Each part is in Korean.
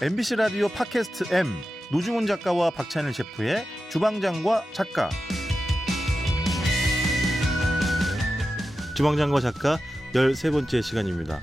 MBC 라디오 팟캐스트 M 노중훈 작가와 박찬일 셰프의 주방장과 작가 주방장과 작가 13번째 시간입니다.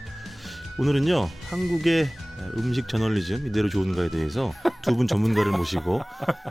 오늘은요. 한국의 음식 저널리즘 이대로 좋은가에 대해서 두 분 전문가를 모시고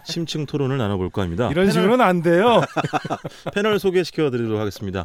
심층 토론을 나눠볼까 합니다. 이런 식으로는 안 돼요. 패널 소개시켜 드리도록 하겠습니다.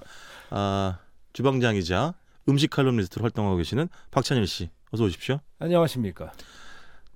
아, 주방장이자 음식 칼럼니스트로 활동하고 계시는 박찬일 씨. 어서 오십시오. 안녕하십니까.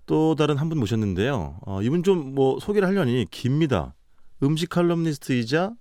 또 다른 한 분 모셨는데요. 어, 이분 좀 뭐 소개를 하려니 깁니다. 음식 칼럼니스트이자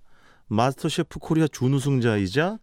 마스터 셰프 코리아 준우승자이자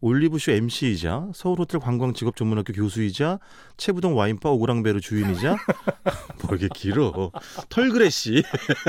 올리브쇼 MC이자 서울호텔 관광직업 전문학교 교수이자 채부동 와인바 오그랑베르 주인이자 뭐 이렇게 길어 털그레 씨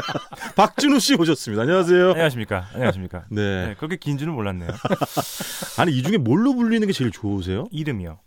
박준우 씨 오셨습니다. 안녕하세요. 안녕하십니까. 안녕하십니까. 네. 네, 그렇게 긴 줄은 몰랐네요. 아니 이 중에 뭘로 불리는 게 제일 좋으세요? 이름이요.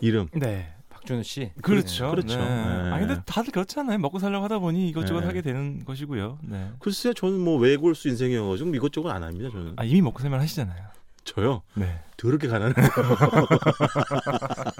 이름. 네. 박준우 씨. 그렇죠. 그렇죠. 네. 네. 아 근데 다들 그렇잖아요. 먹고 살려고 하다 보니 이것저것 네. 하게 되는 것이고요. 네. 글쎄요, 저는 뭐 외골수 인생이어가지고 뭐 이것저것 안 합니다. 저는 아 이미 먹고 살면 하시잖아요. 저요. 네. 더럽게 가난해요.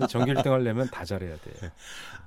전기 1등 하려면 다 잘해야 돼.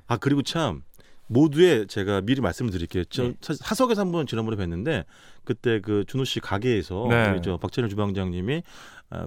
아 그리고 참 모두의 제가 미리 말씀을 드릴게요. 저 네. 사실 하석에서 한번 지난번에 뵀는데 그때 그 준호 씨 가게에서 네. 저 박찬일 주방장님이 어,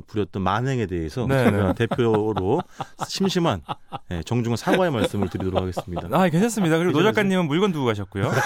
부렸던 만행에 대해서 네, 제가 대표로 심심한 예, 정중한 사과의 말씀을 드리도록 하겠습니다. 아 괜찮습니다. 그리고 노? 작가님은 물건 두고 가셨고요.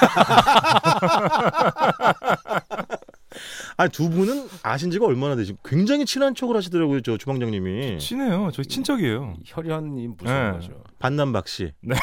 아니 두 분은 아신 지가 얼마나 되지? 굉장히 친한 척을 하시더라고요, 저 주방장님이. 친해요. 저희 친척이에요. 혈연이 무슨 네. 거죠? 반남박 씨. 네.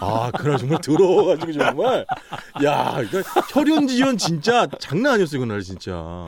아, 그날 정말 더러워가지고 정말. 야, 이거 혈연 지연 진짜 장난 아니었어요, 그날 진짜.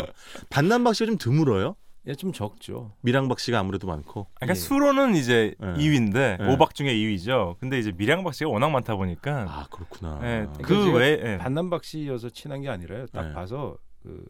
반남박 씨가 좀 드물어요? 예, 좀 적죠. 미랑박 씨가 아무래도 많고. 그러니까 예. 수로는 이제 네. 2위인데 네. 오박 중에 2위죠. 근데 이제 미량박 씨가 워낙 많다 보니까 아, 그렇구나. 네, 그러니까 그 제가 외에 예. 반남박 씨여서 친한 게 아니라요. 딱 네. 봐서 그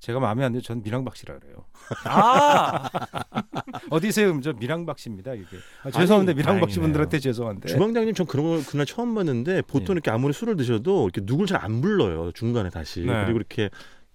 제가 마음에 안 들면 전 미랑박 씨라 그래요. 아 어디세요? 저 미랑박 씨입니다. 이게. 아, 죄송한데 미랑박 씨. 분들한테 죄송한데. 주방장님 전 그런 걸 그날 처음 봤는데 보통 예. 이렇게 아무리 술을 드셔도 이렇게 누굴 잘 안 불러요 중간에 다시 네. 그리고 이렇게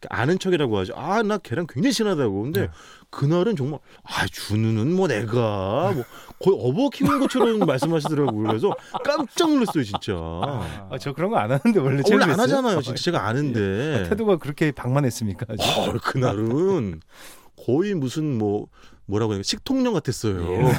아는 척이라고 하죠. 아 나 걔랑 굉장히 친하다고. 근데 네. 그날은 정말 아 준우는 뭐 내가 뭐 거의 어버 키우는 것처럼 말씀하시더라고요. 그래서 깜짝 놀랐어요 진짜. 아, 저 그런 거 안 하는데 원래 원래 안? 하잖아요. 진짜 제가 아는데. 태도가 그렇게 방만했습니까? 어, 그날은 거의 무슨 뭐 뭐라고 해야 식통령 같았어요. 예.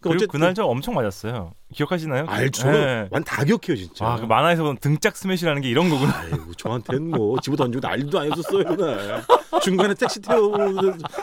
그리고 그날 저 엄청 맞았어요. 기억하시나요? 알죠. 네. 완 다격해요 진짜. 아, 그 만화에서 보는 등짝 스매시라는 게 이런 거구나. 아이고 저한테는 뭐 집어 던지고 난리도 아니었었어요 그날. 중간에 택시 태워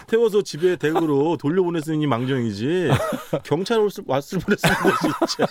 태워서 집에 댁으로 돌려보냈으니 망정이지. 경찰 왔을, 왔을 뻔했습니다 진짜.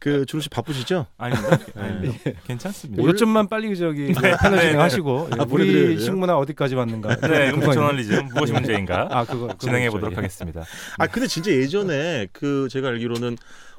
그 준호 씨 바쁘시죠? 아닙니다. 네. 네. 괜찮습니다. 좀만 빨리 저기 네, 진행하시고 아, 우리? 식문화 어디까지 왔는가? 네, 음식 저널리즘 무엇이 문제인가 아 그거 그거 진행해. 보도록 예. 하겠습니다. 아 근데 진짜 예전에 그 제가 알기로는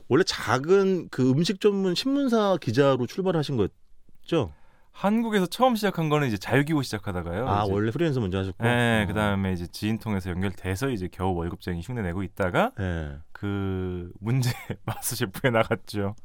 원래 작은 그 음식 전문 신문사 기자로 출발하신 거였죠? 한국에서 처음 시작한 거는 이제 자유기고 시작하다가요. 아 이제 원래 프리랜서 먼저 하셨고. 네, 어. 그다음에 이제 지인 통해서 연결돼서 이제 겨우 월급쟁이 흉내 내고 있다가 네. 그 문제 마스 셰프에 나갔죠.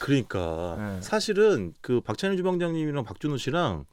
그러니까 네. 사실은 그 박찬일 주방장님이랑 박준호 씨랑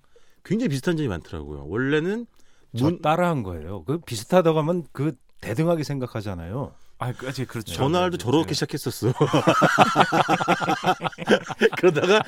굉장히 비슷한 점이 많더라고요. 원래는 저문 따라한 거예요. 그 비슷하다고 하면 그 대등하게 생각하잖아요. 아, 그렇지 그렇죠. 전화를 네, 저렇게 네. 시작했었어. 그러다가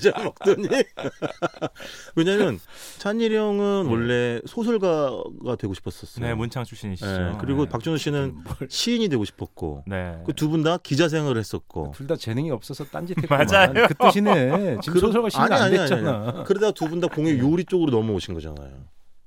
잔 먹더니 왜냐면 찬일이 형은 네. 원래 소설가가 되고 싶었었어요. 네, 문창 출신이시죠. 네, 그리고 네. 박준호 씨는 뭘- 시인이 되고 싶었고 네. 그 두 분 다 기자 생활을 했었고 둘 다 재능이 없어서 딴짓했구만. 맞아요. 그 뜻이네. 지금 그러- 소설가 시인 아니, 안 아니, 아니, 됐잖아. 그러다가 두분 다 공예 요리 쪽으로 넘어오신 거잖아요.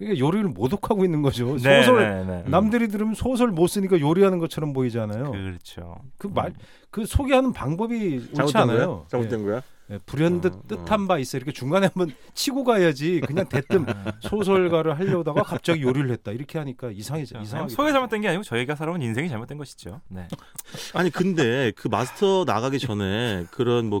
그게 요리를 모독하고 있는 거죠. 네, 소설 네, 네. 남들이 들으면 소설 못 쓰니까 요리하는 것처럼 보이잖아요. 그렇죠. 그 말그 소개하는 방법이 옳지 잘못된 않아요. 거야? 잘못된 거야? 예, 예, 불현듯 어, 뜻한 바 있어. 이렇게 중간에 한번 치고 가야지. 그냥 대뜸 소설가를 하려다가 갑자기 요리를 했다. 이렇게 하니까 이상해져. 이상하게. 소개 잘못된 게 아니고 저희가 살아온 인생이 잘못된 것이죠. 네. 아니 근데 그 마스터 나가기 전에 그런 뭐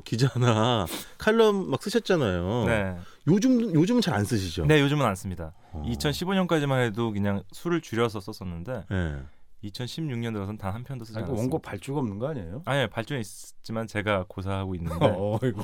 기자나 칼럼 막 쓰셨잖아요. 네. 요즘 요즘은 잘 안 쓰시죠? 네, 요즘은 안 씁니다. 어. 2015년까지만 해도 그냥 술을 줄여서 썼었는데 네. 2016년 들어서는 단한 편도 쓰지 그 않았어요. 원고 발주가 없는 거 아니에요? 아니 발전이 있지만 제가 고사하고 있는데 어이구.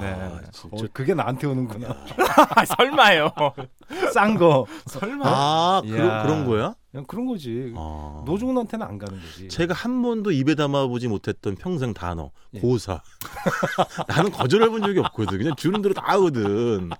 네. 어, 그게 나한테 오는구나. 아, 설마요. 싼 거. 설마. 아. 그런, 그런 거야? 그냥 그런 거지. 아. 노중훈한테는 안 가는 거지. 제가 한 번도 입에 담아보지 못했던 평생 단어 예. 고사. 나는 거절해 본 적이 없거든. 그냥 주는 대로 다 하거든.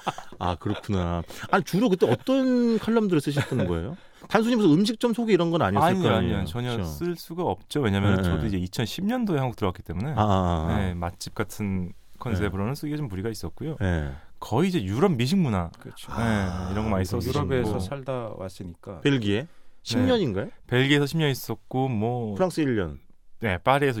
아 그렇구나. 아니 주로 그때 어떤 칼럼들을 쓰셨던 거예요? 단순히 무슨 음식점 소개 이런 건 아니었을 아니요, 거 아니에요. 아니요. 전혀 그렇죠? 쓸 수가 없죠. 왜냐면 네. 저도 이제 2010년도에 한국 들어왔기 때문에 아, 아, 아. 네, 맛집 같은 컨셉으로는 쓰기가 좀 무리가 있었고요. 네. 거의 이제 유럽 미식 문화 그렇죠. 네, 이런 거 많이 또 썼고 유럽에서 살다 왔으니까. 벨기에 10년인가요? 벨기에서 10년 있었고 뭐 프랑스 1년. 네, 파리에서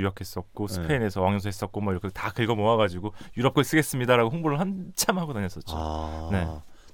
유학했었고 네. 스페인에서 왕영수 했었고 뭐 이렇게 다 긁어 모아가지고 유럽 걸 쓰겠습니다라고 홍보를 한참 하고 다녔었죠. 아. 네.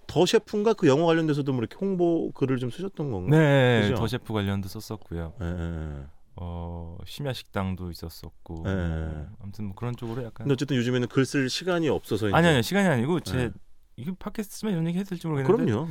더 셰프인가 그 영어 관련돼서도 뭐 이렇게 홍보 글을 좀 쓰셨던 건가? 네, 그죠? 더 셰프 관련도 썼었고요. 예. 어 심야 식당도 있었었고 네. 뭐 아무튼 뭐 그런 쪽으로 약간 근데 어쨌든 요즘에는 글 쓸 시간이 없어서 이제- 아니 아니 시간이 아니고 제 네. 이게 팟캐스트면 이런 얘기 될지 모르겠는데 그럼요.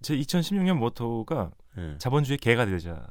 제 2016년 모토가 예. 자본주의 개가 되자.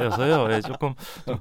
여서요. 예, 조금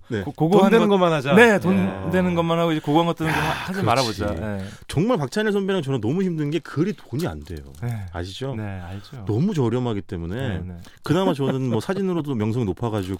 네. 고, 돈 되는 것, 것만 하자. 네, 돈 예. 되는 것만 하고 이제 고고한 것들은 좀 하지 그렇지. 말아보자. 예. 정말 박찬일 선배랑 저는 너무 힘든 게 글이 돈이 안 돼요. 네. 아시죠? 네, 알죠. 너무 저렴하기 때문에 네, 네. 그나마 저는 뭐 사진으로도 명성이 높아가지고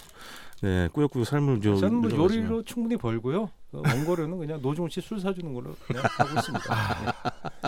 네 꾸역꾸역 삶을 저 저는 뭐. 요리로 충분히 벌고요. 그 원고료는 그냥 노중훈 씨술 사주는 걸로 그냥 하고 있습니다.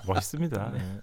멋있습니다. 네. 네.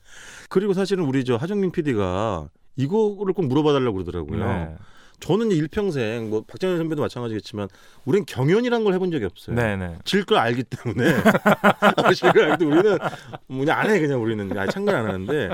그리고 사실은 우리 저 하정민 PD가 이거를 꼭 물어봐달라고 그러더라고요. 네. 저는 일평생 뭐 박찬일 선배도 마찬가지겠지만 우린 경연이란 걸 해본 적이 없어요. 네, 네. 질걸 알기 때문에 질걸 알기 때문에 우리는 뭐 그냥 안 해 그냥 우리는 아예 참관 안 하는데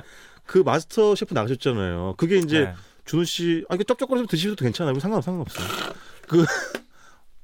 그 마스터 셰프 나가셨잖아요. 그게 이제 네. 준호 씨, 아 이게 쩝쩝거려서 드셔도 괜찮아요. 상관 상관없어요. 그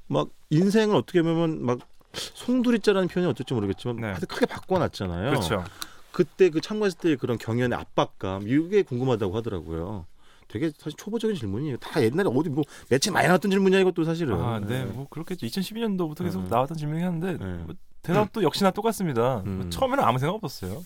막 인생을 어떻게 보면 막 송두리자라는 표현이 어떨지 모르겠지만 네. 하여튼 크게 바꿔놨잖아요. 그렇죠. 그때 그 참가했을 때 그런 경연의 압박감 이게 궁금하다고 하더라고요. 되게 사실 초보적인 질문이에요. 다 옛날에 어디 뭐 며칠 많이 나왔던 질문이야 이것도 사실은. 아, 네, 뭐 그렇겠죠. 2012년도부터 계속 네. 나왔던 질문이긴 한데 네. 뭐 대답도 역시나 똑같습니다. 음. 뭐 처음에는 아무 생각 없었어요.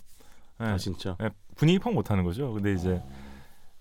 네. 아 진짜. 네, 분위기 파악 못하는 거죠. 근데 이제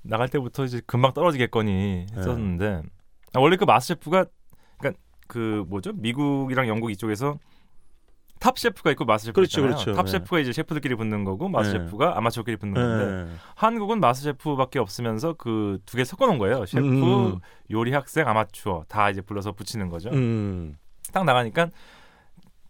나갈 때부터 이제 금방 떨어지겠거니 했었는데 아, 원래 그 MasterChef가 그러니까 그 뭐죠 미국이랑 영국 이쪽에서 Top Chef가 있고 MasterChef가 그렇죠, 있잖아요. 그렇죠. 탑 네. 셰프가 이제 셰프들끼리 붙는 거고 마스 네. Chef가 아마추어끼리 붙는 건데 네. 한국은 MasterChef밖에 없으면서 그 두 개 섞어놓은 거예요. 셰프, 음. 요리 학생, 아마추어 다 이제 불러서 붙이는 거죠. 음. 딱 나가니까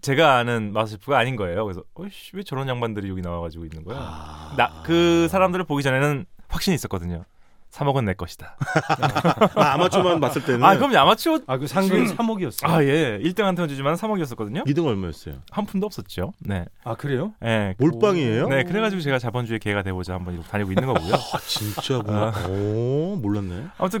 제가 아는 마스 셰프가 아닌 거예요. 그래서 어이씨 왜 저런 양반들이 여기 나와가지고 있는 거야? 아. 나그 사람들을 보기 전에는 확신이 있었거든요. 3억은 내 것이다. 아, 아마추어만 봤을 때는 아 그럼 아마추어 아 그 상금 3억이었어요. 아 예, 1등한테는 주지만 3억이었었거든요. 2등 얼마였어요? 한 푼도 없었죠. 네, 아 그래요? 예. 몰빵이에요? 네, 그래가지고 제가 자본주의 개가 되고자 한번 이렇게 다니고 있는 거고요. 아, 진짜구나. 오, 몰랐네. 아무튼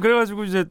그래가지고 이제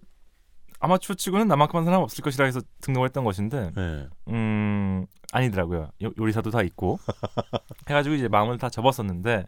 아마추어 치고는 나만큼 한 사람 없을 것이라 해서 등록을 했던 것인데 네. 음 아니더라고요. 요, 요리사도 다 있고 해가지고 이제 마음을 다 접었었는데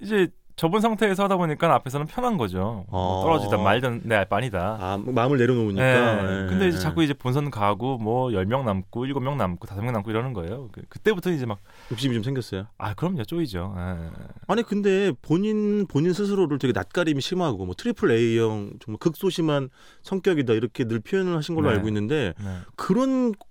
이제 접은 상태에서 하다 보니까 앞에서는 편한 거죠. 뭐 어. 떨어지든 말든 내 알바 아니다. 아, 마음을 내려놓으니까. 네. 네. 근데 이제 자꾸 이제 본선 가고 뭐 10명 남고 7명 남고 5명 남고 이러는 거예요. 그, 그때부터 이제 막 욕심이 좀 생겼어요. 아, 그럼요. 쪼이죠. 예. 아니 근데 본인 본인 스스로를 되게 낯가림이 심하고 뭐 트리플 A형 정말 극소심한 성격이다 이렇게 늘 표현을 하신 걸로 네. 알고 있는데 네. 그런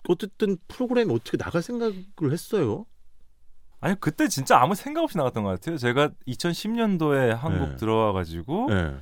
어쨌든 프로그램에 어떻게 나갈 생각을 했어요? 아니 그때 진짜 아무 생각 없이 나갔던 것 같아요. 제가 2010년도에 한국 네. 들어와 가지고 네.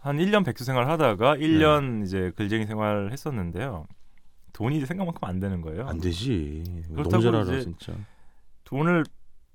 한 1년 백수 생활 하다가 1년 이제 글쟁이 생활 했었는데요. 돈이 생각만큼 안 되는 거예요. 안 되지. 너무 그렇다고 잘 알아 이제 진짜. 돈을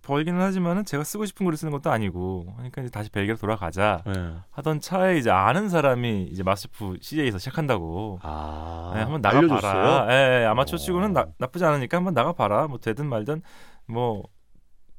벌기는 하지만은 제가 쓰고 싶은 글을 쓰는 것도 아니고 그러니까 이제 다시 벨기에로 돌아가자 네. 하던 차에 이제 아는 사람이 이제 마스프 CJ에서 시작한다고 아. 네, 한번? 나가봐라. 예, 예, 아마추어 어. 치고는 나, 나쁘지 않으니까 한번 나가봐라. 뭐 되든 말든 뭐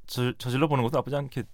저, 저질러 보는 것도 나쁘지 않겠죠.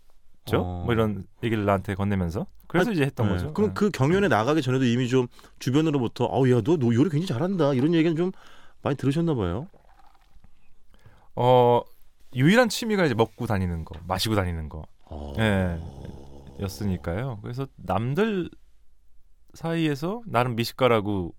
어. 뭐 이런 얘기를 나한테 건네면서 그래서 이제 했던 네. 거죠. 그럼 예. 그 경연에 나가기 전에도 이미 좀 주변으로부터 어우 야너 너 요리 굉장히 잘한다 이런 얘기는 좀 많이 들으셨나 봐요. 어 유일한 취미가 이제 먹고 다니는 거, 마시고 다니는 거. 어. 예. 였으니까요. 그래서 남들 사이에서 나름 미식가라고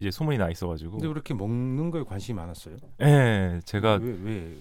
이제 소문이 나 있어가지고. 근데 그렇게 먹는 거에 관심이 많았어요. 예, 제가 왜 왜?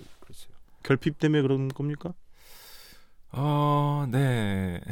결핍 때문에 그런 겁니까? 어, 네.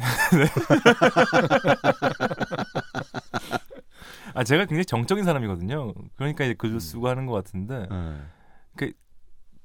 아 제가 굉장히 정적인 사람이거든요. 그러니까 이제 글도 음. 쓰고 하는 것 같은데 예.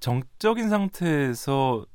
정적인 상태에서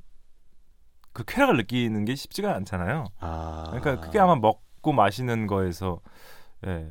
그 쾌락을 느끼는 게 쉽지가 않잖아요. 아. 그러니까 그게 아마 먹고 마시는 거에서 예.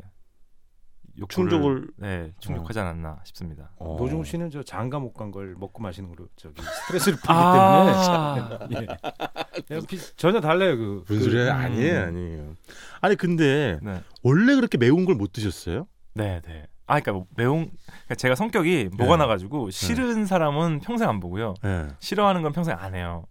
욕구를, 충족을 네, 충족하지 않았나 싶습니다. 어. 노중훈 씨는 저 장가 못 간 걸 먹고 마시는 걸로 저기 스트레스를 풀기 아. 때문에 예. 비- 전혀 달라요 그. 무슨 그- 소리야? 음. 아니에요, 아니에요. 아니 근데 네, 원래 그렇게 매운 걸 못 드셨어요? 네, 네. 아, 그러니까 뭐 매운 그러니까 제가 성격이 뭐가 네. 나가지고 싫은 사람은 평생 안 보고요. 예. 싫어하는 건 평생 안 해요.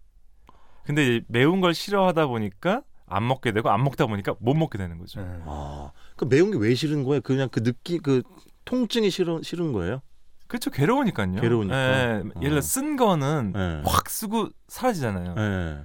근데 매운 걸 싫어하다 보니까 안 먹게 되고 안 먹다 보니까 못 먹게 되는 거죠. 예. 아, 그 매운 게 왜 싫은 거예요? 그냥 그 느끼 그 통증이 싫은 싫은 거예요? 그렇죠. 괴로우니까요. 괴로우니까. 예, 어. 예를 들어 쓴 거는 예. 확 쓰고 사라지잖아요. 예.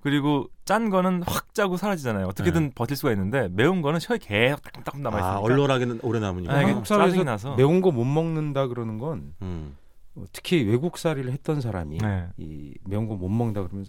그리고 짠 거는 확 짜고 사라지잖아요. 어떻게든 버틸 수가 있는데 매운 거는 혀에 계속 따끔따끔 남아 있으니까. 아, 얼얼하게 오래 남으니까. 아, 짜증이 나서. 매운 거 못 먹는다 그러는 건 음. 어, 특히 외국살이를 했던 사람이 네. 이 매운 거 못 먹는다 그러면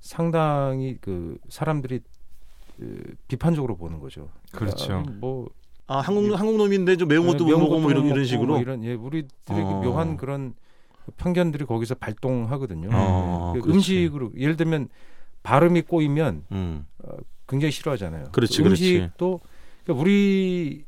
상당히 그 사람들이 그 비판적으로 보는 거죠. 그렇죠. 아, 뭐 아, 한국 한국 놈인데 좀 매운 것도 네, 못 것도 뭐 이런 못 이런 먹고 식으로. 뭐 이런 예 우리들의 어. 그 묘한 그런 편견들이 거기서 발동하거든요. 어, 그 그렇지. 음식으로 예를 들면 발음이 꼬이면 음. 굉장히 싫어하잖아요. 그렇지, 그. 음식도 그러니까 우리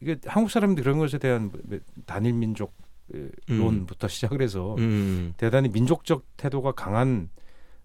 이게 한국 사람들이 그런 것에 대한 뭐, 단일 민족 음. 론부터 시작을 해서 음. 대단히 민족적 태도가 강한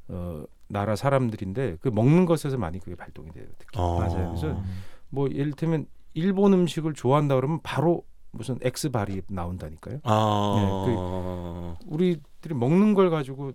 어, 나라 사람들인데 그 먹는 것에서 많이 그게 발동이 돼요. 특히. 어. 맞아요. 그래서 뭐 예를 들면 일본 음식을 좋아한다 그러면 바로 무슨 X 발이 나온다니까요. 아. 우리들이 먹는 걸 가지고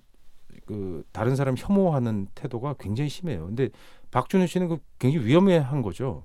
그 다른 사람 혐오하는 태도가 굉장히 심해요. 근데 박준호 씨는 그 굉장히 위험한 거죠.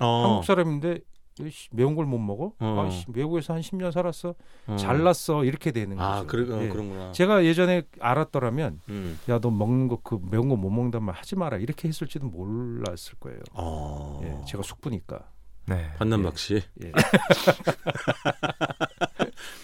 어. 한국 사람인데 씨, 매운 걸 못 먹어? 어. 아, 씨, 외국에서 한 10년 살았어. 어. 잘났어. 이렇게 되는 거죠. 아, 그래, 어, 예. 그런구나. 제가 예전에 알았더라면 음. 야 너 먹는 거 그 매운 거 못 먹는단 말 하지 마라 이렇게 했을지도 몰랐을 거예요. 어. 예, 제가 숙부니까. 네. 반남박 씨. 예.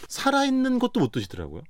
살아있는 것도 못 드시더라고요.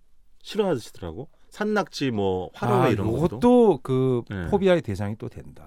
싫어하시더라고. 산낙지 뭐 화로회 아, 이런 것도. 요것도 그 예. 포비아의 대상이 또 된다.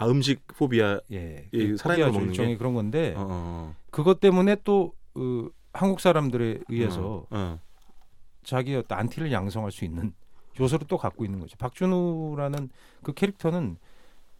아, 음식 포비아. 예, 이그 살아있는 거 포비아 먹는 일종의 게? 그런 건데 어, 어, 그것 때문에 또 어, 한국 사람들에 의해서 어, 어. 자기의 어떤 안티를 양성할 수 있는 요소를 또 갖고 있는 거죠. 박준우라는 그 캐릭터는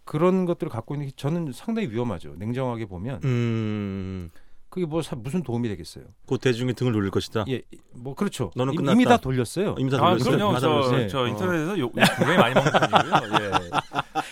그런 것들을 갖고 있는 게 저는 상당히 위험하죠. 냉정하게 보면 음. 그게 뭐 사- 무슨 도움이 되겠어요. 곧 대중이 등을 돌릴 것이다. 예, 뭐 그렇죠. 너는 이- 끝났다. 이미 다 돌렸어요. 이미 다 아, 돌렸어요. 그럼요. 다 저, 돌렸어요. 예. 저 어. 인터넷에서 욕, 욕 굉장히 많이 먹는 편이고요.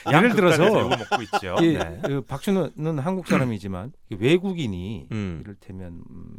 예. 예를 들어서 욕을 먹고 있죠. 이, 네. 그 박준호는 한국 사람이지만 이 외국인이 음. 이를테면 음,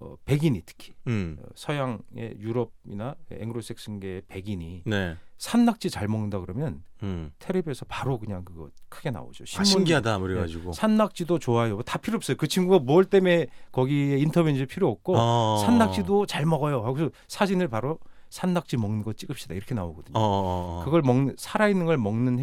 어, 백인이 특히 음. 어, 서양의 유럽이나 앵글로색슨계의 백인이 네. 산낙지 잘 먹는다 그러면 음. 텔레비에서 바로 그냥 그거 크게 나오죠. 아, 신기하다 뭐 그래가지고. 산낙지도 좋아요. 뭐다 필요 없어요. 그 친구가 뭘 때문에 거기에 인터뷰인지 필요 없고 어. 산낙지도 잘 먹어요. 하고서 사진을 바로 산낙지 먹는 거 찍읍시다 이렇게 나오거든요. 어, 어, 어. 그걸 먹는 살아있는 걸 먹는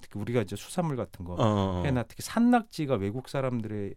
특히 우리가 이제 수산물 같은 거. 해나 특히 산낙지가 외국 사람들의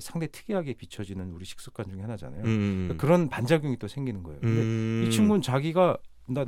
상당히 특이하게 비춰지는 우리 식습관 중에 하나잖아요. 음. 그런 반작용이 또 생기는 거예요. 근데 음. 이 친구는 자기가 나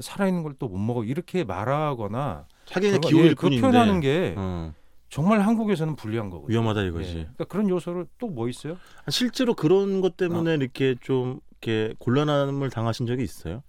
살아있는 걸 또 못 먹어 이렇게 말하거나 자기는 기호일 예, 그. 표현하는 게 어. 정말 한국에서는 불리한 거거든요. 위험하다 예. 이거지. 그러니까 그런 요소를 또 뭐 있어요? 실제로 그런 것 때문에 어. 이렇게 좀 이렇게 곤란함을 당하신 적이 있어요?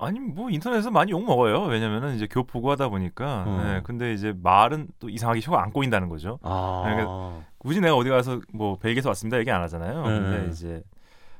아니 뭐 인터넷에서 많이 욕 먹어요. 왜냐면은 이제 교포고 하다 보니까. 어. 네, 근데 이제 말은 또 이상하게 혀가 안 꼬인다는 거죠. 아. 굳이 내가 어디 가서 뭐 벨기에에서 왔습니다 얘기 안 하잖아요. 네. 근데 이제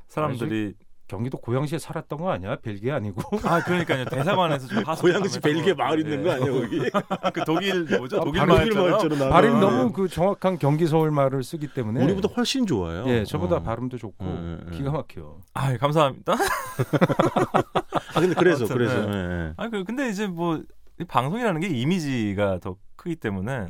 사람들이 경기도 고양시에 살았던 거 아니야? 벨기에 아니고. 아 그러니까요 대사관에서 좀 하소 고양시 벨기에 마을 있는 거 아니야 거기? 그 독일 뭐죠? 아, 독일 마을처럼. 발음이 너무 그 정확한 경기 서울 말을 쓰기 때문에 우리보다 훨씬 좋아요. 예, 저보다 어. 발음도 좋고 예, 예. 기가 막혀. 아 감사합니다. 아 근데 그래서 아무튼, 그래서. 네. 예, 예. 아그 근데 이제 뭐이 방송이라는 게 이미지가 더 크기 때문에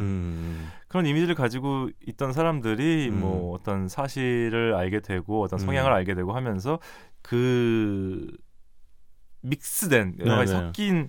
음. 그런 이미지를 가지고 있던 사람들이 음. 뭐 어떤 사실을 알게 되고 어떤 성향을 음. 알게 되고 하면서 그 믹스된 여러 가지 네네. 섞인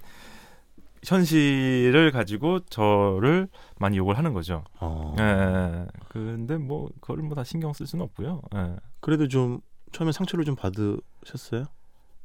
현실을 가지고 저를 많이 욕을 하는 거죠. 어. 예, 예. 근데 뭐 그걸 뭐 다 신경 쓸 수는 없고요. 예. 그래도 좀 처음에 상처를 좀 받으셨어요?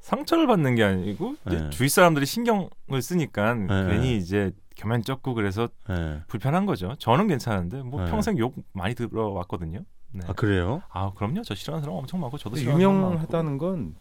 상처를 받는 게 아니고 네. 주위 사람들이 신경을 쓰니까 네. 괜히 이제 겸연쩍고 그래서 예. 불편한 거죠. 저는 괜찮은데 뭐 네. 평생 욕 많이 들어왔거든요. 네. 아 그래요? 아 그럼요. 저 싫어하는 사람 엄청 많고 저도 싫어하는 사람 많고. 유명하다는 건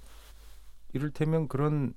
이를테면 그런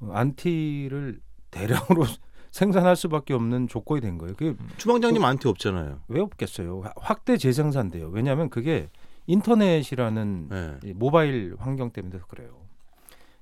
어, 안티를 대량으로 생산할 수밖에 없는 조건이 된 거예요. 그게 추방장님 안티 없잖아요. 왜 없겠어요? 화- 확대 재생산돼요. 왜냐하면 그게 인터넷이라는 예. 이 모바일 환경 때문에 그래요.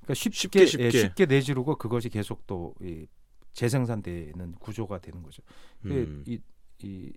그러니까 쉽게 쉽게, 쉽게. 예, 쉽게 내지르고 그것이 계속 또 이, 재생산되는 구조가 되는 거죠. 그 음. 이, 이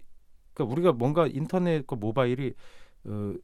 그러니까 우리가 뭔가 인터넷과 모바일이 어,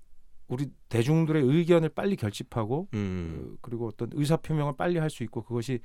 우리 대중들의 의견을 빨리 결집하고 음. 어, 그리고 어떤 의사 표명을 빨리 할 수 있고 그것이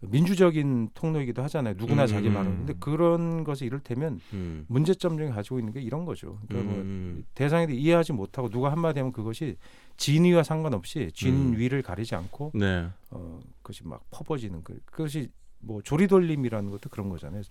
민주적인 통로이기도 하잖아요. 누구나 음, 자기 음. 말을. 근데 그런 것을 이를테면 음. 문제점 중에 가지고 있는 게 이런 거죠. 그러니까 뭐 음. 대상이 이해하지 못하고 누가 한마디 하면 그것이 진위와 상관없이 진위를 가리지 않고 네. 어 그것이 막 퍼버지는 그 그것이 뭐 조리돌림이라는 것도 그런 거잖아요.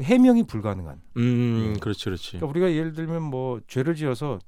해명이 불가능한. 음. 그렇지, 그렇지. 그러니까 우리가 예를 들면 뭐 죄를 지어서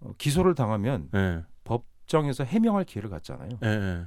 어, 기소를 당하면 예. 법정에서 해명할 기회를 갖잖아요. 예. 예.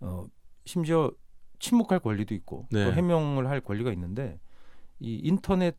어 심지어 침묵할 권리도 있고 네. 또 해명을 할 권리가 있는데 이 인터넷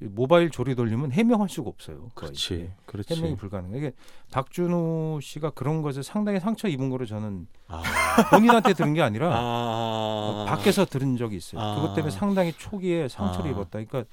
모바일 조리 돌림은 해명할 수가 없어요. 그렇지, 예. 그렇지. 해명이 불가능해. 이게 박준우 씨가 그런 것에 상당히 상처 입은 거로 저는 아. 본인한테 들은 게 아니라 아. 어, 밖에서 들은 적이 있어요. 아. 그것 때문에 상당히 초기에 상처를 아. 입었다. 그러니까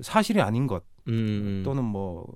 사실이 아닌 것 음. 또는 뭐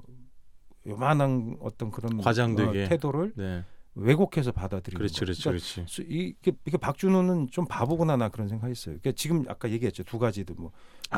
요만한 어떤 그런 과장되게. 어, 태도를 네. 왜곡해서 받아들이는 그렇지, 거. 그렇지, 그러니까 그렇지. 수- 이게, 이게 박준호는 좀 바보구나 나 그런 생각했어요. 그러니까 지금 아까 얘기했죠 두 가지도 뭐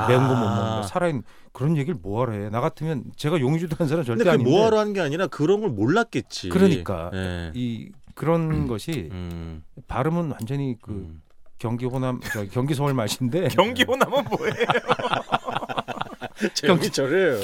매운 거못 아. 먹는다 살아있는 그런 얘기를 뭐하러 해? 나 같으면 제가 용의주도 한 사람 절대 아닌데 뭐하러 한 게 아니라 그런 걸 몰랐겠지. 그러니까. 예. 이 그런 것이 음. 발음은 완전히 그 음. 경기 호남 저 경기 서울 맛인데 경기 호남은 뭐예요? 경기 저래요.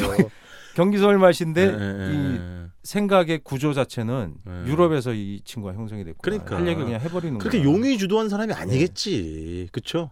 경기 서울 맛인데 예, 이 예. 생각의 구조 자체는 네. 유럽에서 이 친구가 형성이 됐고 그러니까. 할 얘기를 그냥 해버리는 그렇게 거야. 용의 주도한 사람이 아니겠지. 그렇죠?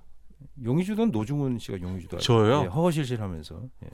용의주도는 노중훈 씨가 용의주도 저요? 예, 허허실실하면서 예.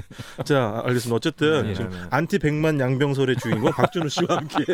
자, 알겠습니다. 어쨌든 네, 지금 네, 네. 안티 백만 양병설의 주인공 박준우 씨와 함께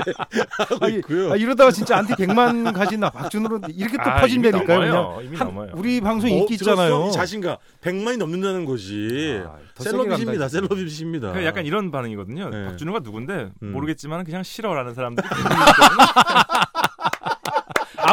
하고 있고요. 아, 이러다가 진짜 안티 100만 가진 나 박준호로 이렇게 또 아, 퍼진다니까요. 이미 넘어요. 이미 한- 넘어요. 우리 방송 어, 인기 들었어? 있잖아요. 이 자신감 100만이 넘는다는 거지. 아, 셀럽이십니다. 셀럽이십니다. 그 약간 이런 반응이거든요. 네. 박준우가 누군데 음. 모르겠지만 그냥 싫어라는 사람들이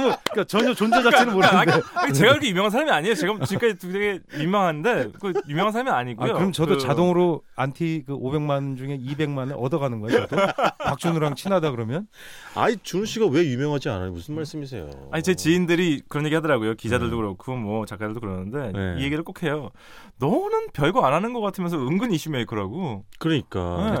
아무 그러니까 전혀 존재 자체는 모르는데. 아니, 제가 그렇게 유명한 사람이 아니에요. 제가 지금까지 되게 민망한데 그 유명한 사람이 아, 아니고요. 그럼 저도 그- 자동으로 안티 그 500만 중에 200만을 얻어가는 거예요. 저도 박준우랑 친하다 그러면 아이 준우 씨가 왜 유명하지 않아요? 무슨 말씀이세요? 아니 제 지인들이 그런 얘기 하더라고요. 기자들도 네. 그렇고 뭐 작가들도 그러는데 네. 이 얘기를 꼭 해요. 너는 별거 안 하는 것 같으면서 은근 이슈메이커라고. 그러니까 네.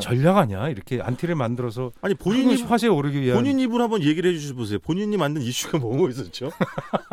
전략 아니야? 이렇게 안티를 만들어서 아니 본인이 본인이 화제에 오르기 위한 본인 입으로 한번 얘기를 해주시 보세요. 본인이 만든 이슈가 뭐뭐 있었죠?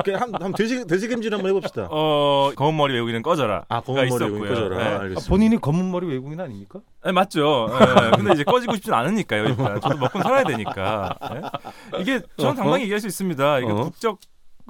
그냥 한, 한 되새, 되새김질 한번 해봅시다. 어 검은 머리 외국인은 꺼져라. 아 검은 머리 있었고요. 꺼져라. 네. 아. 본인이 검은 머리 외국인 아닙니까? 네, 맞죠. 예, 근데 이제 꺼지고 싶진 않으니까요. 일단 저도 먹고 살아야 되니까. 예? 이게 저는 당당히 얘기할 수 있습니다. 이게 어? 국적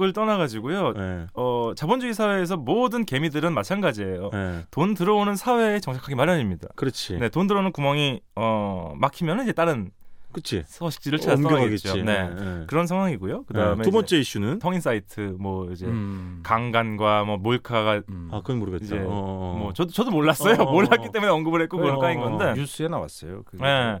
을 떠나가지고요. 네. 어, 자본주의 사회에서 모든 개미들은 마찬가지예요. 네. 돈 들어오는 사회에 정착하기 마련입니다. 그렇지. 네, 돈 들어오는 구멍이 어, 막히면 이제 다른 그치. 서식지를 찾아 옮겨가겠지. 떠나겠죠. 네. 네. 그런 상황이고요. 그다음에 네. 두 번째 이슈는 성인 사이트 뭐 이제 음. 강간과 뭐 몰카가 음. 아 그건 모르겠다. 이제 어, 어. 뭐 저도 저도 몰랐어요. 어, 어, 몰랐기 어. 때문에 언급을 했고 그런 어, 까인 어, 건데. 뉴스에 나왔어요. 그 네.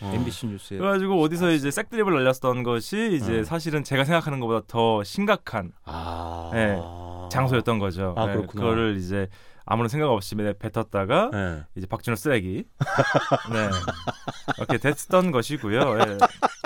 MBC 뉴스에 그래가지고 어디서 이제 색드립을 날렸던 것이 이제 네. 사실은 제가 생각하는 것보다 더 심각한 아. 네. 장소였던 거죠. 아, 네, 그렇구나. 그거를 이제 아무런 생각 없이 뱉- 뱉었다가 네. 이제 박준호 쓰레기 네 이렇게 됐던 것이고요. 네.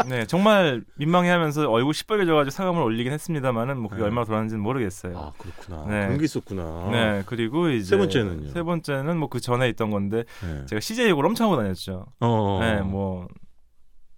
네, 정말 민망해하면서 얼굴 시뻘개져가지고 사과문을 올리긴 했습니다만은 뭐 그게 네. 얼마나 돌았는지는 모르겠어요. 아 그렇구나. 네. 그런 게 있었구나. 네 그리고 이제 세 번째는요? 세 번째는 뭐 그 전에 있던 건데 네. 제가 CJ 욕을 엄청 하고 다녔죠. 어. 네, 뭐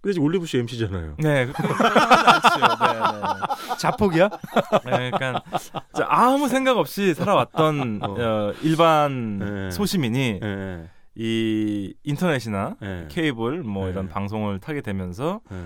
근데 지금 올리브쇼 MC잖아요. 네, 않죠. 네, 네. 자폭이야? 네, 그러니까 아무 생각 없이 살아왔던 어. 어, 일반 네. 소시민이 네. 이 인터넷이나 네. 케이블 뭐 네. 이런 방송을 타게 되면서 네.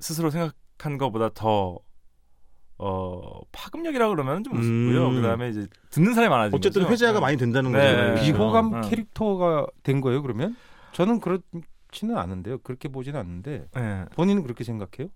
스스로 생각한 것보다 더 어, 파급력이라 그러면 좀 우습고요. 음. 그다음에 이제 듣는 사람이 많아진 어쨌든 거죠. 회자가 네. 많이 된다는 네. 네. 비호감 어. 캐릭터가 된 거예요. 그러면 저는 그 렇지는 않은데요. 그렇게 보지는 않는데 네. 본인은 그렇게 생각해요?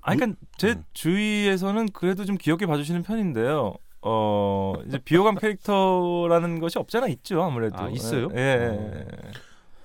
아니, 그러니까 제 음. 주위에서는 그래도 좀 귀엽게 봐주시는 편인데요. 어 이제 비호감 캐릭터라는 것이 없잖아 있죠 아무래도 아, 있어요? 예, 예. 예.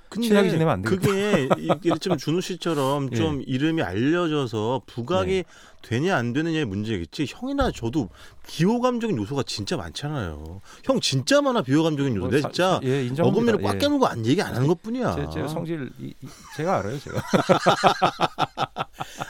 근데 친하게 지내면 안 되겠다. 그게 이게 좀 준호 씨처럼 예. 좀 이름이 알려져서 부각이 네. 되냐 안 되느냐의 문제겠지. 형이나 저도 비호감적인 요소가 진짜 많잖아요. 형 진짜 많아 비호감적인 요소. 뭐 사- 진짜 예. 어금니를 꽉 예. 깨물고 안 얘기 안 하는 것뿐이야. 제, 제가 성질 이, 이, 제가 알아요, 제가.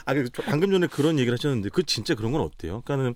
아, 그 방금 전에 그런 얘기를 하셨는데 그 진짜 그런 건 어때요? 그러니까는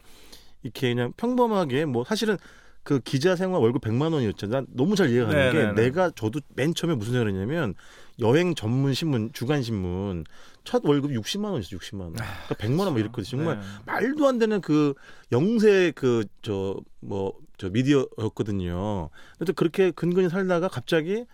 이렇게 그냥 평범하게 뭐 사실은 그 기자 생활 월급 100만 원이었잖아. 난 너무 잘 이해가 가는 게 네네네. 내가 저도 맨 처음에 무슨 생각을 했냐면 여행 전문 신문 주간 신문 첫 월급 60만 원이었어 60만 원. 그러니까 100만 원막 이랬거든요. 정말 네. 말도 안 되는 그 영세 그 저 뭐 저 미디어였거든요. 그래서 그렇게 근근히 살다가 갑자기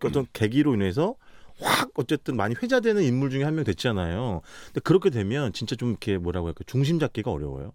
그 어떤 계기로 인해서 확 어쨌든 많이 회자되는 인물 중에 한 명 됐잖아요. 근데 그렇게 되면 진짜 좀 이렇게 뭐라고 할까 중심 잡기가 어려워요.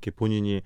이렇게 본인이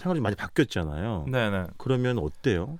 생활이 많이 바뀌었잖아요. 네네. 그러면 어때요?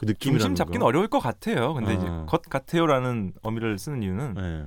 그 느낌이라는 중심 잡기는 거. 어려울 것 같아요. 근데 이제 아. 것 같아요라는 어미를 쓰는 이유는 네.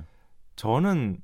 저는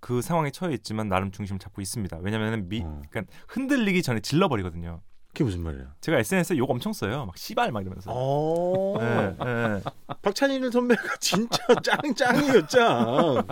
그 상황에 처해 있지만 나름 중심을 잡고 있습니다. 왜냐하면 미, 어. 그러니까 흔들리기 전에 질러버리거든요. 그게 무슨 말이야? 제가 SNS에 욕 엄청 써요. 막 씨발 막 이러면서. 어. 예, 예. 박찬일 선배가 진짜 짱 짱이에요 짱.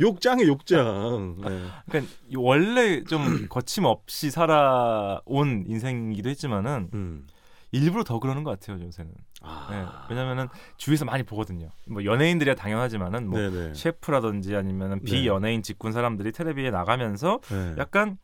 욕 짱이 욕짱. 네. 그러니까 이 원래 좀 거침없이 살아온 인생이기도 했지만은 음. 일부러 더 그러는 것 같아요 요새는. 아. 예, 왜냐면은 주위에서 많이 보거든요. 뭐 연예인들이야 당연하지만은 뭐 네네. 셰프라든지 아니면은 네. 비연예인 직군 사람들이 텔레비에 나가면서 네. 약간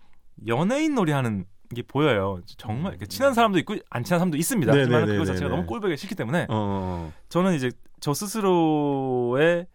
연예인 놀이하는 게 보여요. 정말 친한 사람도 있고 안 친한 사람도 있습니다. 음. 네, 하지만 네, 그거 네, 자체가 네, 너무 네. 꼴보기 싫기 때문에 어, 어. 저는 이제 저 스스로의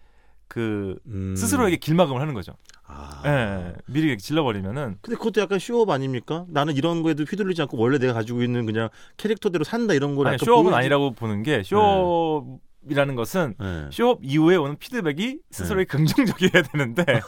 그 음. 스스로에게 길막음을 하는 거죠. 아. 예, 미리 질러버리면은 근데 그것도 약간 show off 아닙니까? 나는 이런 거에도 휘둘리지 않고 원래 내가 가지고 있는 그냥 캐릭터대로 산다 이런 걸 아니, show off는 보여주지- 아니라고 보는 게 show off라는 것은 네. show off 이후에 오는 피드백이 스스로에게 긍정적이어야 되는데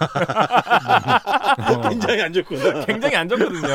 어. 굉장히 안 좋구나. 굉장히 안 좋거든요.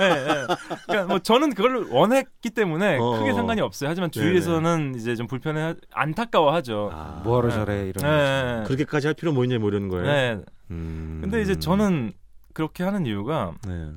예, 예. 그러니까 뭐 저는 그걸 원했기 때문에 어. 크게 상관이 없어요. 하지만 주위에서는 이제 좀 불편해 안타까워하죠. 아, 뭐하러 네. 저래 이런. 예, 예. 그렇게까지 할 필요 뭐 있냐 뭐 이러는 거예요. 네. 음. 근데 이제 저는 그렇게 하는 이유가 네.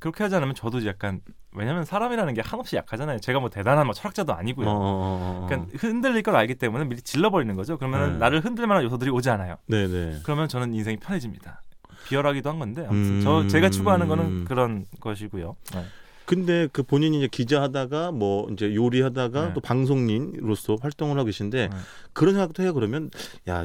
그렇게 하지 않으면 저도 약간 왜냐면 사람이라는 게 한없이 약하잖아요. 제가 뭐 대단한 뭐 철학자도 어, 아니고요. 어, 어, 어. 그러니까 흔들릴 걸 알기 때문에 미리 질러버리는 거죠. 그러면 네. 나를 흔들 만한 요소들이 오지 않아요. 네네. 그러면 저는 인생이 편해집니다. 비열하기도 한 건데 아무튼 음. 저 제가 추구하는 거는 그런 것이고요. 네. 근데 그 본인이 이제 기자하다가 뭐 이제 요리하다가 네. 또 방송인으로서 활동을 하고 계신데 네. 그런 생각도 해요. 그러면 야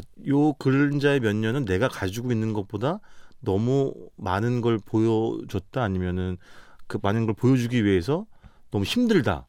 요 그림자의 몇 년은 내가 가지고 있는 것보다 너무 많은 걸 보여줬다 아니면은 그 많은 걸 보여주기 위해서 너무 힘들다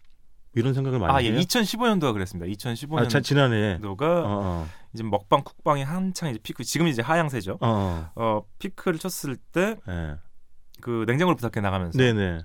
이런 생각을 많이 아, 예, 해요. 2015년도가 그랬습니다. 2015년도가 아, 자, 지난해. 어, 어, 이제 먹방 쿡방이 한창 이제 피크 지금 이제 하향세죠. 어, 어. 어 피크를 쳤을 때그 예. 냉장고를 부탁해 나가면서 네네.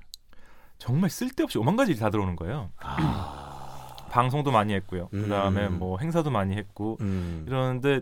정말 쓸데없이 오만 가지 일이 다 들어오는 거예요. 아, 방송도 많이 했고요. 음. 그다음에 뭐 행사도 많이 했고 음. 이러는데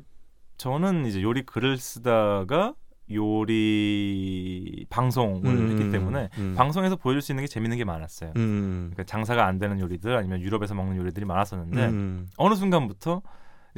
저는 이제 요리 글을 쓰다가 요리 방송을 음, 했기 때문에 음. 방송에서 보여줄 수 있는 게 재밌는 게 많았어요. 음. 그러니까 장사가 안 되는 요리들 아니면 유럽에서 먹는 요리들이 많았었는데 음. 어느 순간부터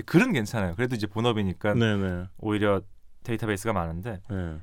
글은 괜찮아요. 그래도 이제 본업이니까 네네. 오히려 데이터베이스가 많은데 네.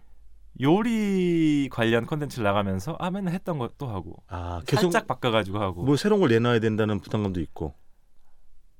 요리 관련 컨텐츠를 나가면서 아 맨날 했던 것도 하고 아 계속 살짝 바꿔가지고 하고 뭐 새로운 걸 내놔야 된다는 부담감도 있고.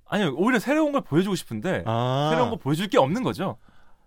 아니요 오히려 새로운 걸 보여주고 싶은데 아, 새로운 거 보여줄 게 없는 거죠.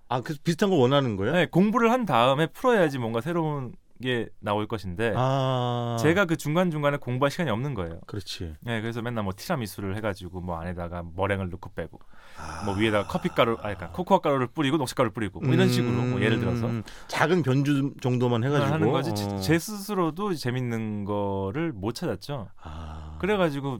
아, 그래서 비슷한 걸 원하는 거예요? 네, 공부를 한 다음에 풀어야지 뭔가 새로운 게 나올 것인데 아, 제가 그 중간 중간에 공부할 시간이 없는 거예요. 그렇지. 네, 그래서 맨날 뭐 티라미수를 해가지고 뭐 안에다가 머랭을 넣고 빼고 아. 뭐 위에다가 커피 가루, 아, 그러니까 코코아 가루를 뿌리고 녹색 가루를 뿌리고 뭐 이런 식으로 뭐 예를 들어서 음, 작은 변주 정도만 해가지고 하는 거지. 어. 제 스스로도 재밌는 거를 못 찾았죠. 아, 그래가지고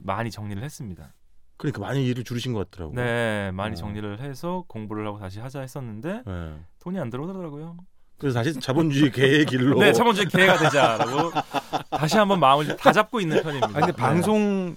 많이 정리를 했습니다. 그러니까 많이 일을 줄이신 것 같더라고. 네, 많이 어. 정리를 해서 공부를 하고 다시 하자 했었는데 네. 돈이 안 들어오더라고요. 그래서 다시 자본주의 개의 길로. 네, 차번주에 기회가 되자라고 다시 한번 마음을 다 잡고 있는 편입니다. 아 근데 네. 방송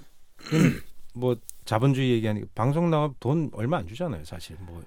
뭐 자본주의 얘기하니까 방송 나가면 돈 얼마 안 주잖아요, 사실. 뭐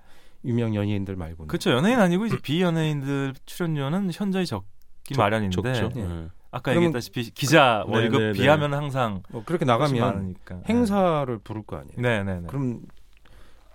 유명 연예인들 말고는. 그렇죠. 연예인 아니고 이제 비연예인들 출연료는 현저히 적기 마련인데 적죠. 네. 네. 아까 얘기했다시피 기자 네, 월급 네, 네. 비하면 항상 뭐 그렇게 나가면 많으니까. 행사를 부를 거 아니에요. 네, 네, 네. 그럼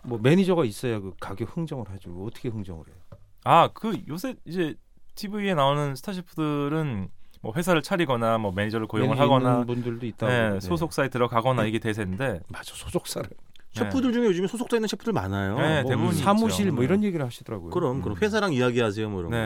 뭐 매니저가 있어야 그 가격 흥정을 하죠. 어떻게 흥정을 해요? 아, 그 요새 이제 TV에 나오는 스타셰프들은 뭐 회사를 차리거나 뭐 매니저를 고용을 하거나 분들도 있다고. 네, 네. 소속사에 들어가거나 이게 대세인데 맞아 소속사를 셰프들 중에 요즘에 소속돼 있는 셰프들 많아요. 네, 뭐 대부분이 사무실 있죠. 뭐 이런 얘기를 하시더라고요. 그럼 그럼 회사랑 이야기하세요 뭐 이런 거.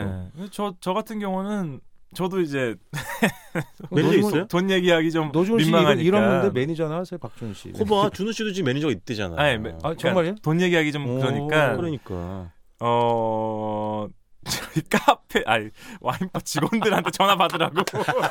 네. 저, 저 같은 경우는 저도 이제 매니저 있어요? 돈 얘기하기 좀 준우 씨 민망하니까. 이런 분데 매니저나 하세요 박준우 씨. 거봐 준우 씨도 지금 매니저가 있대잖아. 아니, 매- 아 정말요? 돈 얘기하기 좀 오, 그러니까 그러니까. 어 저희 카페 아니 와인바 직원들한테 전화 받으라고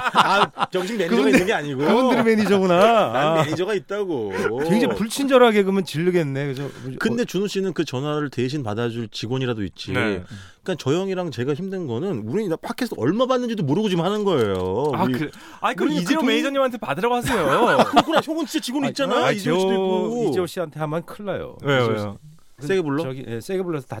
아 정식 매니저가 그분들- 있는 게 아니고. 그분들이 매니저구나. 난 아, 매니저가 있다고. 굉장히 불친절하게 그러면 질르겠네. 그래서 근데 준우 씨는 그 전화를 대신 받아줄 직원이라도 있지. 네. 그러니까 저 형이랑 제가 힘든 거는 우리 나 팟캐스트 얼마 받는지도 모르고 지금 하는 거예요. 아 우리- 그래 아니 그럼 이재용 그 돈- 매니저님한테 받으라고 하세요 그렇구나. 형은 진짜 직원 있잖아. 아, 이재호 씨도 있고. 이재호 씨한테 하면 큰일 나요. 왜요 이재호 세게 불러? 저기 예, 세게 불러서 다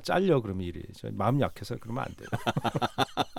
잘려 그러면 일이. 저 마음 약해서 그러면 안 돼요.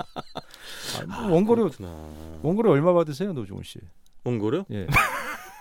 아, 뭐 원고료 그렇구나. 원고료 얼마 받으세요, 노종훈 씨? 원고료? 예.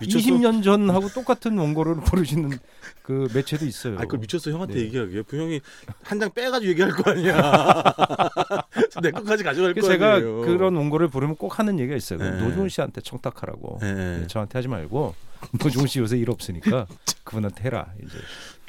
미쳤어? 20년 전하고 똑같은 원고료를 부르시는 그 매체도 있어요. 아, 그걸 미쳤어 형한테 네. 얘기하기에 부형이 한 장 빼가지고 얘기할 거 아니야. 내 것까지 가져갈 거 그래서 제가 아니에요. 그런 원고를 부르면 꼭 하는 얘기가 있어요. 네. 노종훈 씨한테 청탁하라고. 예, 예. 예, 저한테 하지 말고 노종훈 씨 요새 일 없으니까 그분한테 해라. 이제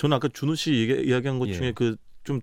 저는 아까 준우 씨 얘기, 이야기한 것 예. 중에 그좀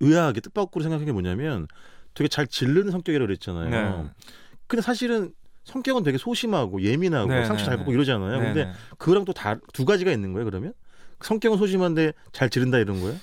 의아하게 뜻밖으로 생각한 게 뭐냐면 되게 잘 질르는 성격이라고 그랬잖아요. 네. 근데 사실은 성격은 되게 소심하고 예민하고 네, 상처 네, 잘 네. 받고 이러잖아요. 네, 근데 네. 그거랑 또두 가지가 있는 거예요. 그러면 성격은 소심한데 잘 지른다 이런 거예요?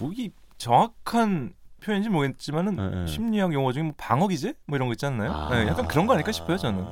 뭐 이게 정확한 표현인지 모르겠지만은 네, 네. 심리학 용어 중에 뭐 방어 기제 뭐 이런 거 있지 않나요? 아. 네, 약간 그런 거 아닐까 싶어요 저는.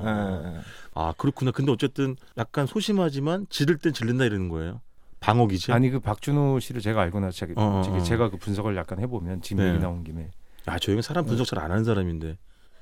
아 그렇구나. 근데 어쨌든 약간 소심하지만 지를 땐 질른다 이러는 거예요. 방어기지. 아니 그 박준호 씨를 제가 알고 나서 제가, 어, 어, 어. 제가 그 분석을 약간 해보면 지금 네. 얘기 나온 김에 아, 저 형은 사람 분석 잘 안 하는 사람인데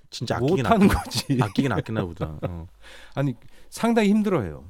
진짜 아끼긴 못하는 아끼, 거지. 아끼긴 아끼나 보다. 어. 아니 상당히 힘들어해요.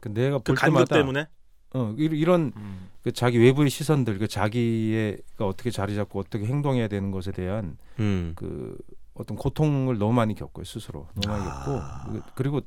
그 내가 그볼 간격 때마다 때문에. 어, 이- 이런 음. 그 자기 외부의 시선들, 그 자기가 어떻게 자리 잡고 어떻게 행동해야 되는 것에 대한 음. 그 어떤 고통을 너무 많이 겪고요 스스로 너무 많이 아. 겪고 그- 그리고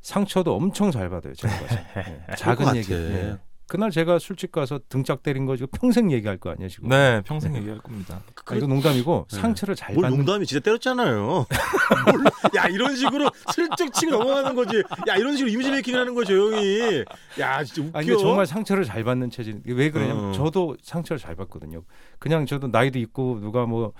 상처도 엄청 잘 받아요 제가 봐서 예, 것 작은 얘기. 예. 그날 제가 술집 가서 등짝 때린 거 지금 평생 얘기할 거 아니에요 지금 네 평생 얘기할 겁니다. 아, 이거 농담이고 네. 상처를 잘뭘 받는 농담이 진짜 때렸잖아요. 뭘, 야 이런 식으로 슬쩍 치고 넘어가는 거지. 야 이런 식으로 이미지 메이킹 하는 거죠 형이. 야 진짜 웃겨. 아니 근데 정말 상처를 잘 받는 체질. 왜 그러냐면 어. 저도 상처를 잘 받거든요. 그냥 저도 나이도 있고 누가 뭐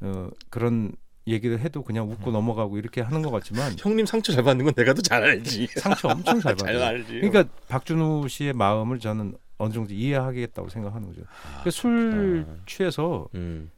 어, 그런 얘기를 해도 그냥 웃고 넘어가고 이렇게 하는 것 같지만 형님 상처 잘 받는 건 내가 더 잘 알지. 상처 엄청 잘 잘 받아요. 알지. 그러니까 박준우 씨의 마음을 저는 어느 정도 이해하겠다고 생각하는 거죠. 그러니까 술 아. 취해서 음.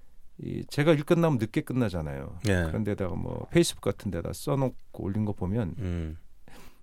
이 제가 일 끝나면 늦게 끝나잖아요. 예. 그런데다가 뭐 페이스북 같은 데다 써놓고 올린 거 보면 음.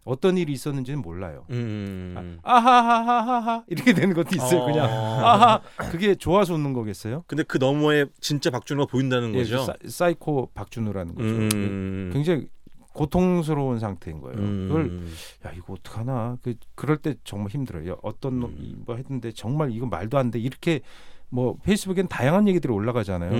어떤 일이 있었는지는 몰라요. 음. 아, 아하하하하하 이렇게 되는 것도 있어요. 그냥 아하 그게 좋아서 웃는 거겠어요? 근데 그 너머에 진짜 박준우가 보인다는 예, 거죠. 사, 사이코 박준우라는 거죠. 음. 굉장히 고통스러운 상태인 거예요. 음. 그걸 야 이거 어떡하나 그 그럴 때 정말 힘들어요. 야, 어떤 음. 뭐 했는데 정말 이거 말도 안 돼. 이렇게 뭐 페이스북엔 다양한 얘기들이 올라가잖아요. 뭐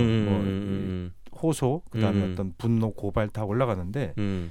음. 이 호소 그다음에 음. 어떤 분노 고발 다 올라가는데 음.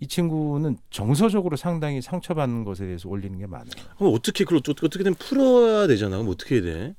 이 친구는 정서적으로 상당히 상처받는 것에 대해서 올리는 게 많아요. 그럼 어떻게 그걸 어떻게- 어떻게든 풀어야 되잖아. 그럼 어떻게 해야 돼?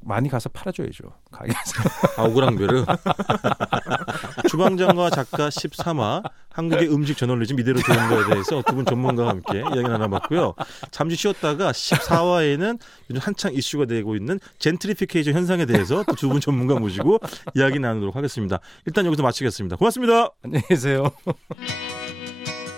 많이 가서 팔아줘야죠. 가게에서. 아, 오그랑베르. 주방장과 작가 13화 한국의 음식 저널리즘 이대로 되는 거에 대해서 두 분 전문가와 함께 이야기 나눠봤고요. 잠시 쉬었다가 14화에는 요즘 한창 이슈가 되고 있는 젠트리피케이션 현상에 대해서 또 두 분 전문가 모시고 이야기 나누도록 하겠습니다. 일단 여기서 마치겠습니다. 고맙습니다. 안녕히 계세요.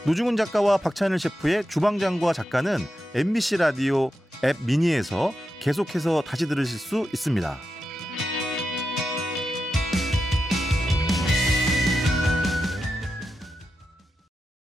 노중훈 작가와 박찬일 셰프의 주방장과 작가는 MBC 라디오 앱 미니에서 계속해서 다시 들으실 수 있습니다.